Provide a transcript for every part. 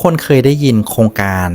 คนเคยได้ยินโครงการ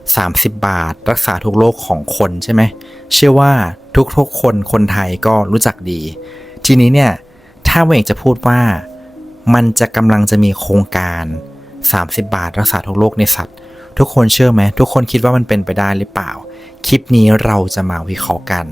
30 บาท รักษาทุกโรคของคนใช่ไหม เชื่อว่าทุกๆคนคนไทยก็รู้จักดี ทีนี้เนี่ย ถ้าเวงจะพูดว่ามันจะกำลังจะมีโครงการ 30 บาท รักษาทุกโรคในสัตว์ ทุกคนเชื่อไหม ทุกคนคิดว่ามันเป็นไปได้หรือเปล่า คลิปนี้เราจะมาวิเคราะห์กัน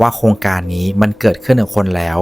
ว่าโครงการนี้มันเกิดขึ้นกับคนแล้ว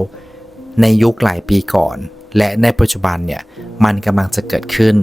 ในยุคหลายปีก่อน และในปัจจุบันเนี่ยมันกำลังจะเกิดขึ้น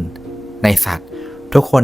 ในสัตว์ ทุกคน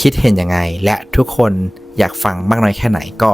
คิดเห็นยังไง และทุกคนอยากฟังมากน้อยแค่ไหนก็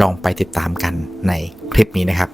ลองไปติดตามกันในคลิปนี้นะครับ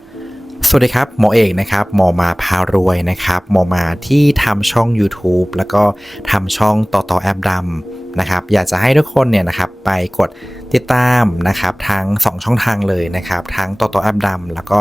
สวัสดีครับ หมอเอกนะครับ หมอมาพารวยนะครับ หมอมาที่ทำช่อง YouTube แล้วก็ทำช่องต่อต่อแอปดำนะครับ อยากจะให้ทุกคนเนี่ยนะครับไปกดติดตามนะครับทั้ง 2 ช่องทางเลยนะครับทั้งต่อต่อแอปดำแล้วก็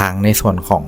ทั้งในส่วนของ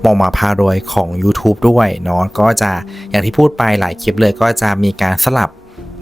หมอมาพารวยของ YouTube ด้วยเนาะก็จะอย่างที่พูดไปหลายคลิปเลยก็จะมีการสลับ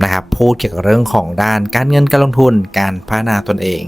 นะครับพูดเกี่ยวกับเรื่องของด้านการเงินการลงทุนการพัฒนาตนเอง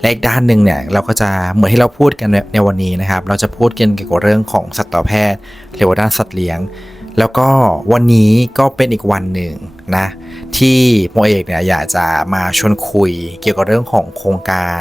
และอีกด้านหนึ่งเนี่ยเราก็จะเหมือนที่เราพูดกันในในวันนี้นะครับ เราจะพูดกันเกี่ยวกับเรื่องของสัตวแพทย์หรือว่าด้านสัตว์เลี้ยง แล้วก็วันนี้ก็เป็นอีกวันหนึ่งนะที่โมเอกเนี่ยอยากจะมาชวนคุยเกี่ยวกับเรื่องของโครงการ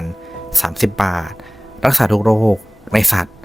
30 บาท รักษาทุกโรคในสัตว์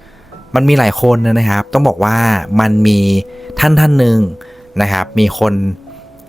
มันมีหลายคนนะครับ ต้องบอกว่ามันมีท่านท่านหนึ่งนะครับ มีคน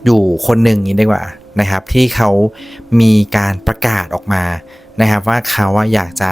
อยู่คนหนึ่งนี้ดีกว่านะครับ ที่เขามีการประกาศออกมานะครับ ว่าเขาว่าอยากจะ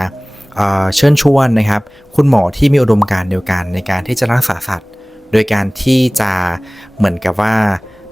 เเชิญชวนนะครับ คุณหมอที่มีอุดมการณ์เดียวกันในการที่จะรักษาสัตว์ โดยการที่จะเหมือนกับว่า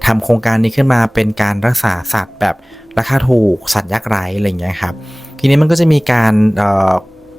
ทำโครงการนี้ขึ้นมาเป็นการรักษาสัตว์แบบราคาถูกสัตว์ยากไร้อะไรอย่างเงี้ยครับทีนี้มันก็จะมีการ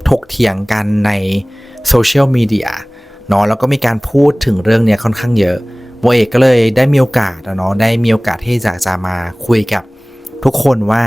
ถกเถียงกันในโซเชียลมีเดียเนาะแล้วก็มีการพูดถึงเรื่องนี้ค่อนข้างเยอะ โมเอกก็เลยได้มีโอกาสอะเนาะได้มีโอกาสที่จะจะมาคุยกับทุกคนว่า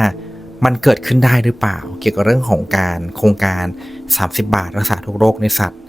มันเกิดขึ้นได้หรือเปล่า เกี่ยวกับเรื่องของการโครงการ 30 บาทรักษาทุกโรคในสัตว์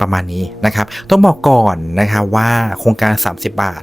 ประมาณนี้นะครับ ต้องบอกก่อนนะครับว่าโครงการ 30 บาท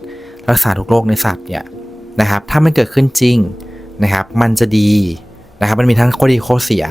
รักษาทุกโรคในสัตว์เนี่ยนะครับถ้ามันเกิดขึ้นจริงนะครับ มันจะดีนะครับมันมีทั้งข้อดีข้อเสีย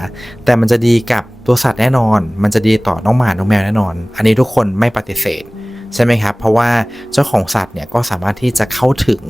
แต่มันจะดีกับตัวสัตว์แน่นอน มันจะดีต่อน้องหมาน้องแมวแน่นอน อันนี้ทุกคนไม่ปฏิเสธ ใช่ไหมครับ เพราะว่าเจ้าของสัตว์เนี่ยก็สามารถที่จะเข้าถึง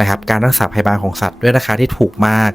นะครับการรักษาพยาบาลของสัตว์ด้วยราคาที่ถูกมาก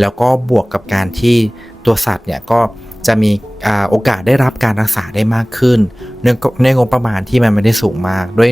แล้วก็บวกกับการที่ตัวสัตว์เนี่ยก็จะมีอโอกาสได้รับการรักษาได้มากขึ้นเนื่องในงบประมาณที่มันไม่ได้สูงมาก ด้วย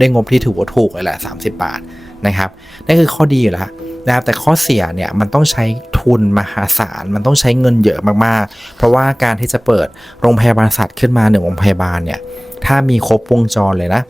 ด้งบที่ถือว่าถูกเลยแหละ30 บาทนะครับนั่นคือข้อดีอยู่แล้ว นะครับแต่ข้อเสียเนี่ยมันต้องใช้ทุนมหาศาลมันต้องใช้เงินเยอะมากๆ เพราะว่าการที่จะเปิดโรงพยาบาลสัตว์ขึ้นมาหนึ่งโรงพยาบาลเนี่ยถ้ามีครบวงจรเลยนะ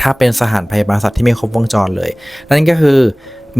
ถ้าเป็นสถานพยาบาลสัตว์ที่ไมีครบวงจรเลย นั่นก็คือ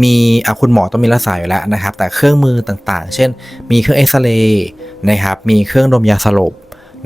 มีคุณหมอต้องมีรักษาอยู่แล้วนะครับ แต่เครื่องมือต่างๆ เช่น มีเครื่องเอ็กซเรย์นะครับ มีเครื่องดมยาสลบ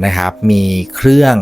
นะครับ มีเครื่อง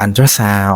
อันตราซาว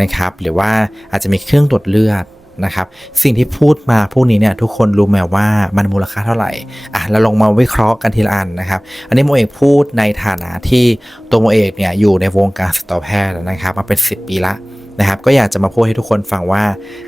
นะครับ หรือว่าอาจจะมีเครื่องตรวจเลือด นะครับสิ่งที่พูดมาพวกนี้เนี่ยทุกคนรู้ไหมว่ามันมูลค่าเท่าไหร่อะเราลองมาวิเคราะห์กันทีละอันนะครับ อันนี้โมเอกพูดในฐานะที่ตัวโมเอกเนี่ยอยู่ในวงการสัตวแพทย์นะครับมาเป็น 10 ปีละนะครับก็อยากจะมาพูดให้ทุกคนฟังว่า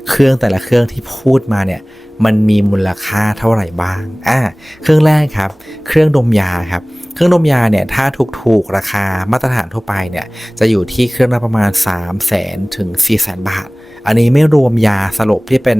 เครื่องแต่ละเครื่องที่พูดมาเนี่ยมันมีมูลค่าเท่าไหร่บ้างอ่าเครื่องแรกครับ เครื่องดมยาครับเครื่องดมยาเนี่ยถ้าถูกๆราคามาตรฐานทั่วไปเนี่ยจะอยู่ที่เครื่องละประมาณ 3 0 0แสนถึง 4 0 0แสนบาท อันนี้ไม่รวมยาสลบที่เป็น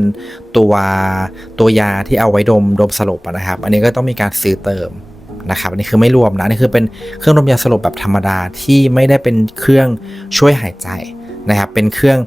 ตัวตัวยาที่เอาไว้ดมดมสลบนะครับ อันนี้ก็ต้องมีการซื้อเติมนะครับอันนี้คือไม่รวมนะนี่คือเป็นเครื่องดมยาสลบแบบธรรมดาที่ไม่ได้เป็นเครื่องช่วยหายใจนะครับ เป็นเครื่อง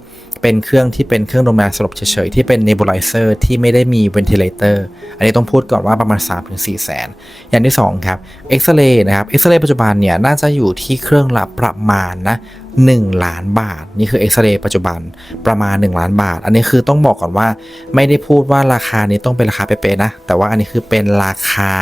เป็นเครื่องที่เป็นเครื่องดมยาสลบเฉยๆ ที่เป็นเนบูไลเซอร์ที่ไม่ได้มีเวนทิเลเตอร์อันนี้ต้องพูดก่อนว่าประมาณ 3-4 แสน อย่างที่ 2 ครับเอ็กซเรย์นะครับเอ็กซเรย์ปัจจุบันเนี่ย น่าจะอยู่ที่เครื่องละประมาณนะ1 ล้านบาท นี่คือเอ็กซเรย์ปัจจุบันประมาณ 1 ล้านบาท อันนี้คือต้องบอกก่อนว่าไม่ได้พูดว่าราคานี้ต้องเป็นราคาเป๊ะๆนะ แต่ว่าอันนี้คือเป็นราคา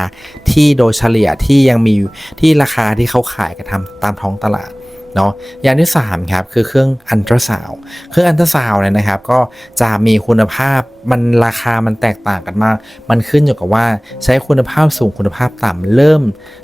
ที่โดยเฉลี่ยที่ยังมีที่ราคาที่เขาขายกันทำตามท้องตลาด เนาะอย่างที่3ครับคือเครื่องอันตราซาวเครื่องอันตราซาวเนี่ยนะครับก็จะมีคุณภาพมันราคามันแตกต่างกันมาก มันขึ้นอยู่กับว่าใช้คุณภาพสูงคุณภาพต่ำเริ่ม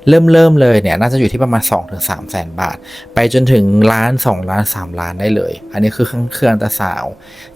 เริ่มเริ่มเลยเนี่ยน่าจะอยู่ที่ประมาณ 2-3แสนบาท ไปจนถึงล้าน 2 ล้าน 3 ล้านได้เลย อันนี้คือเครื่องเครื่องอันตราซาว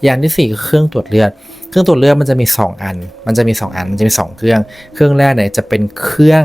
อย่างที่สี่คือเครื่องตรวจเลือดเครื่องตรวจเลือดมันจะมี 2 อัน มันจะมี 2 อัน มันจะมี 2 เครื่อง เครื่องแรกเนี่ยจะเป็นเครื่อง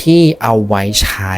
ที่เอาไว้ใช้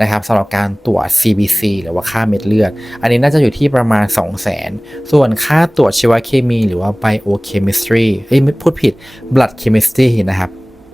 นะครับสำหรับการตรวจ CBC หรือว่าค่าเม็ดเลือด อันนี้น่าจะอยู่ที่ประมาณ 2 0 0 0 0 0 ส่วนค่าตรวจชีวเคมี หรือว่า biochemistry เอ้ยพูดผิด blood chemistry นะครับ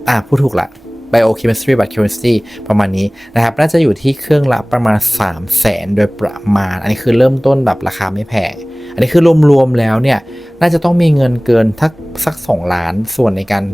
อ่าพูดถูกละ biochemistry blood chemistry ประมาณนี้นะครับ น่าจะอยู่ที่เครื่องละประมาณ 3 0 0 0 0 0โดยประมาณ อันนี้คือเริ่มต้นแบบราคาไม่แพง อันนี้คือรวมๆแล้วเนี่ย น่าจะต้องมีเงินเกินทักสัก 2 ล้านส่วนในการ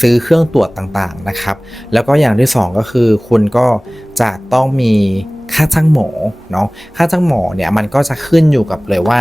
ซื้อเครื่องตรวจต่างๆนะครับ แล้วก็อย่างที่ 2 ก็คือคุณก็จะต้องมีค่าจ้างหมอเนาะค่าจ้างหมอเนี่ยมันก็จะขึ้นอยู่กับเลยว่า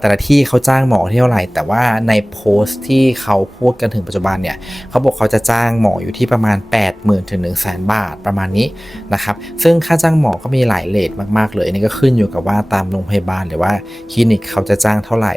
แต่ละที่เขาจ้างหมอเท่าไหร่ แต่ว่าในโพสต์ที่เขาพูดกันถึงปัจจุบันเนี่ยเขาบอกเขาจะจ้างหมออยู่ที่ประมาณ 80,000ถึง1 0 0 0 0 0 บาทประมาณนี้นะครับซึ่งค่าจ้างหมอก็มีหลายเลทมากๆเลยนนี้ก็ขึ้นอยู่กับว่าตามโรงพยาบาลหรือว่าคลินิกเขาจะจ้างเท่าไหร่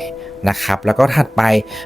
นะครับ แล้วก็ถัดไป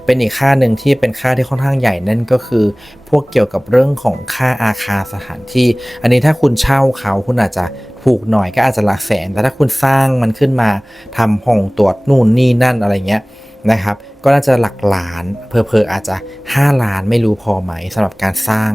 เป็นอีกค่าหนึ่งที่เป็นค่าที่ค่อนข้างใหญ่นั่นก็คือ พวกเกี่ยวกับเรื่องของค่าอาคารสถานที่ อันนี้ถ้าคุณเช่าเขาคุณอาจจะถูกหน่อยก็อาจจะหลักแสน แต่ถ้าคุณสร้างมันขึ้นมาทำห้องตรวจนู่นนี่นั่นอะไรเงี้ยนะครับ ก็น่าจะหลักล้านเพอเพออาจจะ 5 ล้านไม่รู้พอไหมสำหรับการสร้าง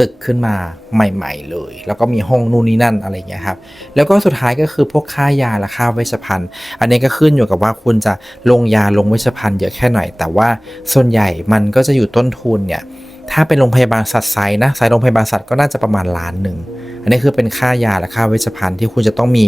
ตึกขึ้นมาใหม่ ๆ เลย แล้วก็มีห้องนู่นนี่นั่นอะไรเงี้ยครับแล้วก็สุดท้ายก็คือพวกค่ายาและค่าเวชภัณฑ์ อันนี้ก็ขึ้นอยู่กับว่าคุณจะลงยาลงเวชภัณฑ์เยอะแค่ไหน แต่ว่าส่วนใหญ่มันก็จะอยู่ต้นทุนเนี่ยถ้าเป็นโรงพยาบาลสัตว์ไซส์นะไซส์โรงพยาบาลสัตว์ก็น่าจะประมาณล้านหนึ่ง อันนี้คือเป็นค่ายาและค่าเวชภัณฑ์ที่คุณจะต้องมี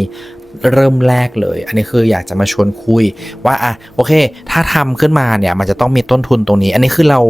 เริ่มแรกเลย อันนี้คืออยากจะมาชวนคุยว่าอะโอเค ถ้าทำขึ้นมาเนี่ยมันจะต้องมีต้นทุนตรงนี้ อันนี้คือเรา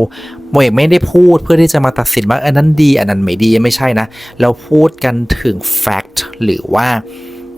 โมเอกไม่ได้พูดเพื่อที่จะมาตัดสินว่าอันนั้นดี อันนั้นไม่ดีไม่ใช่นะ เราพูดกันถึง fact หรือว่า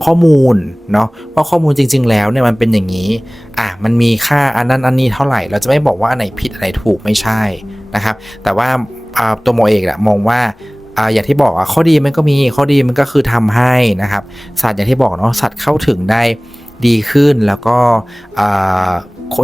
ข้อมูลเนาะว่าข้อมูลจริง ๆ แล้วเนี่ยมันเป็นอย่างนี้อะมันมีค่าอันนั้นอันนี้เท่าไหร่ เราจะไม่บอกว่าอันไหนผิดอันไหนถูกไม่ใช่นะครับ แต่ว่าอ่าตัวโมเอกอะมองว่า อ่าอย่างที่บอกอะข้อดีมันก็มีข้อดีมันก็คือทำให้นะครับ สัตว์อย่างที่บอกเนาะสัตว์เข้าถึงได้ดีขึ้นแล้วก็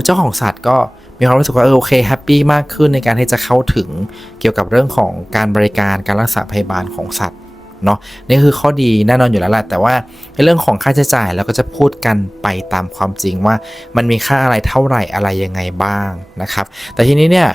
เจ้าของสัตว์ก็มีความรู้สึกว่าเออโอเคแฮปปี้มากขึ้นในการที่จะเข้าถึงเกี่ยวกับเรื่องของการบริการการรักษาพยาบาลของสัตว์ เนาะนี่คือข้อดีแน่นอนอยู่แล้วแหละแต่ว่าในเรื่องของค่าใช้จ่ายเราก็จะพูดกันไปตามความจริงว่ามันมีค่าอะไรเท่าไหร่อะไรยังไงบ้างนะครับ แต่ทีนี้เนี่ย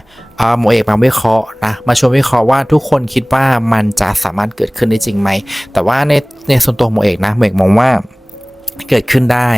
หมอเอกมาวิเคราะห์นะมาชวนวิเคราะห์ว่าทุกคนคิดว่ามันจะสามารถเกิดขึ้นได้จริงไหม แต่ว่าในในส่วนตัวหมอเอกนะหมอเอกมองว่าเกิดขึ้นได้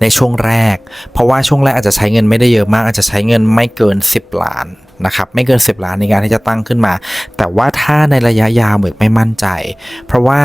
ในช่วงแรก เพราะว่าช่วงแรกอาจจะใช้เงินไม่ได้เยอะมาก อาจจะใช้เงินไม่เกิน 10 ล้าน นะครับไม่เกิน 10 ล้านในการที่จะตั้งขึ้นมา แต่ว่าถ้าในระยะยาวเหมือนไม่มั่นใจ เพราะว่า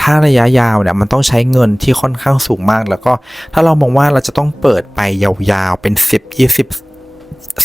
ถ้าระยะยาวเนี่ยมันต้องใช้เงินที่ค่อนข้างสูงมาก แล้วก็ถ้าเรามองว่าเราจะต้องเปิดไปยาวๆเป็น 10 20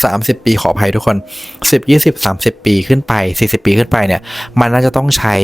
30 ปีขออภัยทุกคน 10 20 30 ปีขึ้นไป 40 ปีขึ้นไปเนี่ย มันน่าจะต้องใช้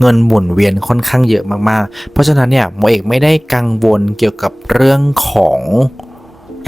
เงินหมุนเวียนค่อนข้างเยอะมากๆ เพราะฉะนั้นเนี่ยโมเอกไม่ได้กังวลเกี่ยวกับเรื่องของ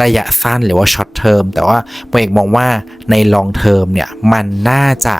ระยะสั้นหรือว่าช็อตเทอมแต่ว่าโมเอกมองว่าในลองเทอมเนี่ยมันน่าจะ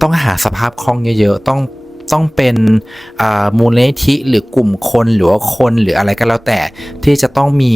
ต้องหาสภาพคล่องเยอะๆ ต้องต้องเป็นมูลนิธิหรือกลุ่มคนหรือว่าคนหรืออะไรก็แล้วแต่ที่จะต้องมี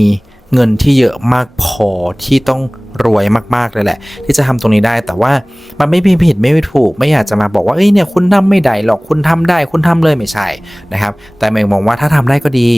เงินที่เยอะมากพอที่ต้อง รวยมากๆเลยแหละ ที่จะทำตรงนี้ได้ แต่ว่ามันไม่มีผิดไม่มีถูก ไม่อยากจะมาบอกว่าเอ้ยเนี่ยคุณทำไม่ได้หรอกคุณทำได้ คุณทำเลยไม่ใช่นะครับ แต่เมย์มองว่าถ้าทำได้ก็ดี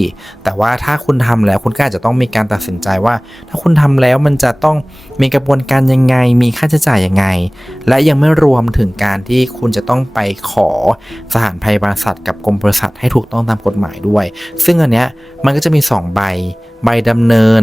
แต่ว่าถ้าคุณทำแล้วคุณก็อาจจะต้องมีการตัดสินใจว่า ถ้าคุณทำแล้วมันจะต้องมีกระบวนการยังไง มีค่าใช้จ่ายยังไง และยังไม่รวมถึงการที่คุณจะต้องไปขอสถานพยาบาลสัตว์กับกรมปศุสัตว์ให้ถูกต้องตามกฎหมายด้วย ซึ่งอันเนี้ยมันก็จะมี 2 ใบ ใบดำเนิน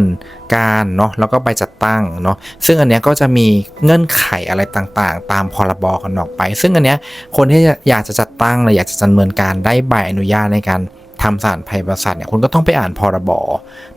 การเนาะแล้วก็ใบจัดตั้งเนาะซึ่งอันเนี้ยก็จะมีเงื่อนไขอะไรต่างๆ ตามพรบกันออกไป ซึ่งอันเนี้ยคนที่อยากจะจัดตั้งหรืออยากจะดำเนินการได้ใบอนุญาตในการทำสารพยาบาลสัตว์เนี่ยคุณก็ต้องไปอ่านพรบ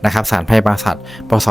นะครับสารพยาบาลสัตว์ปศ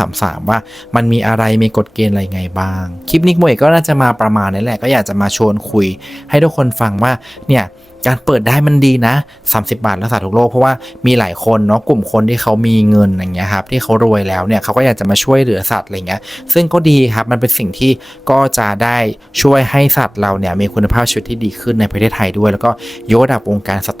2533 ว่ามันมีอะไรมีกฎเกณฑ์อะไรไงบ้าง คลิปนี้มวยก็น่าจะมาประมาณนี้แหละก็อยากจะมาชวนคุย ให้ทุกคนฟังว่าเนี่ย การเปิดได้มันดีนะ 30 บาทรักษาทุกโรคเพราะว่ามีหลายคนเนาะกลุ่มคนที่เขามีเงินอย่างเงี้ยครับที่เขารวยแล้วเนี่ยเขาก็อยากจะมาช่วยเหลือสัตว์อะไรเงี้ยซึ่งก็ดีครับมันเป็นสิ่งที่ก็จะได้ช่วยให้สัตว์เราเนี่ยมีคุณภาพชีวิตที่ดีขึ้นในประเทศไทยด้วย แล้วก็ยกระดับวงการสัต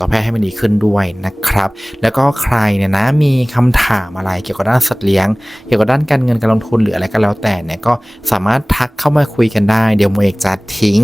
วแพทย์ให้มันดีขึ้นด้วยนะครับ แล้วก็ใครเนี่ยนะมีคำถามอะไรเกี่ยวกับด้านสัตว์เลี้ยง เกี่ยวกับด้านการเงินการลงทุนหรืออะไรก็แล้วแต่เนี่ยก็สามารถทักเข้ามาคุยกันได้ เดี๋ยวโมเอกจะทิ้ง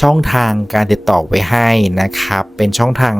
ช่องทางการติดต่อไว้ให้นะครับ เป็นช่องทาง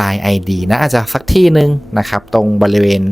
Line ID นะอาจจะสักที่หนึ่งนะครับ ตรงบริเวณ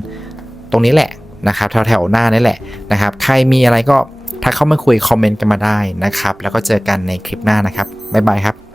ตรงนี้แหละนะครับแถวๆหน้านี่แหละนะครับ ใครมีอะไรก็ทักเข้ามาคุยคอมเมนต์กันมาได้นะครับ แล้วก็เจอกันในคลิปหน้านะครับบ๊ายบายครับ